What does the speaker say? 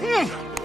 Mm.